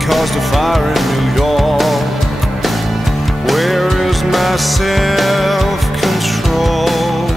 caused a fire in New York. Where is my self-control?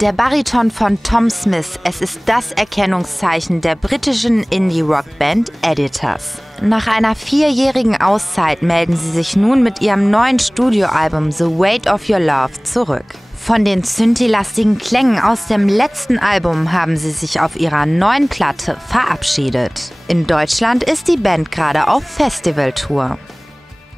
Der Bariton von Tom Smith, es ist das Erkennungszeichen der britischen Indie-Rock-Band Editors. Nach einer vierjährigen Auszeit melden sie sich nun mit ihrem neuen Studioalbum The Weight of Your Love zurück. Von den synthi-lastigen Klängen aus dem letzten Album haben sie sich auf ihrer neuen Platte verabschiedet. In Deutschland ist die Band gerade auf Festivaltour.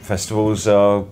Festivals are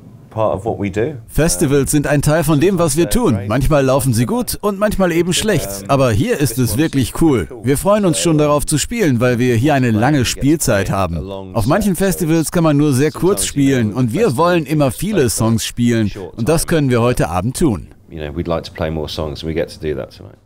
Festivals sind ein Teil von dem, was wir tun. Manchmal laufen sie gut und manchmal eben schlecht. Aber hier ist es wirklich cool. Wir freuen uns schon darauf zu spielen, weil wir hier eine lange Spielzeit haben. Auf manchen Festivals kann man nur sehr kurz spielen und wir wollen immer viele Songs spielen und das können wir heute Abend tun. You know, we'd like to play more songs and we get to do that tonight.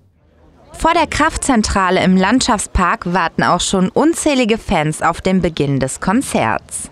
Vor der Kraftzentrale im Landschaftspark warten auch schon unzählige Fans auf den Beginn des Konzerts.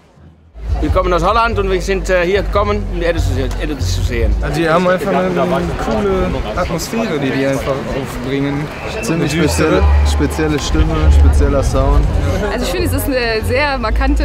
Wir kommen aus Holland und wir sind äh, hier gekommen, um die Editors zu sehen. Also die haben einfach eine, eine coole Atmosphäre, die die einfach aufbringen. Ziemlich spezielle, spezielle Stimme, spezieller Sound. Also ich finde, es ist eine sehr markante,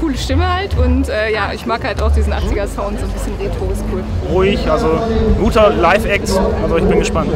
coole Stimme halt und äh, ja, ich mag halt auch diesen 80er-Sound, so ein bisschen retro, ist cool. ruhig, also guter Live-Act. Also ich bin gespannt.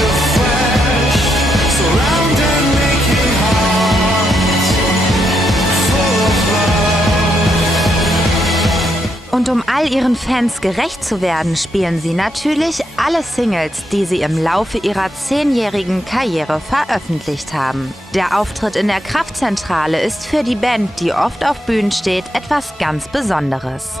Und um all ihren Fans gerecht zu werden, spielen sie natürlich alle Singles, die sie im Laufe ihrer zehnjährigen Karriere veröffentlicht haben. Der Auftritt in der Kraftzentrale ist für die Band, die oft auf Bühnen steht, etwas ganz Besonderes.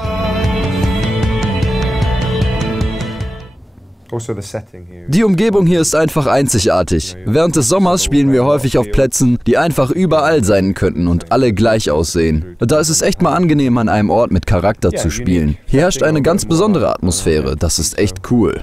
Die Umgebung hier ist einfach einzigartig. Während des Sommers spielen wir häufig auf Plätzen, die einfach überall sein könnten und alle gleich aussehen. Da ist es echt mal angenehm, an einem Ort mit Charakter zu spielen. Hier herrscht eine ganz besondere Atmosphäre. Das ist echt cool.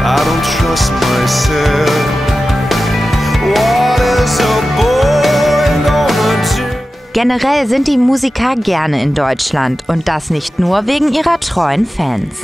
I don't trust myself. Generell sind die Musiker gerne in Deutschland und das nicht nur wegen ihrer treuen Fans.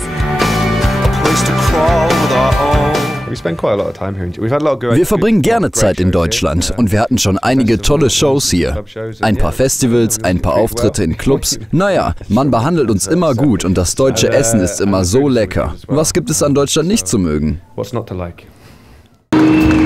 Wir verbringen gerne Zeit in Deutschland und wir hatten schon einige tolle Shows hier. Ein paar Festivals, ein paar Auftritte in Clubs. Naja, man behandelt uns immer gut und das deutsche Essen ist immer so lecker. Was gibt es an Deutschland nicht zu mögen?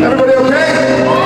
Everybody okay?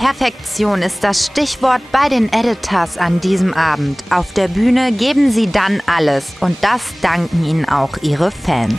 Perfektion ist das Stichwort bei den Editors an diesem Abend. Auf der Bühne geben sie dann alles und das danken ihnen auch ihre Fans.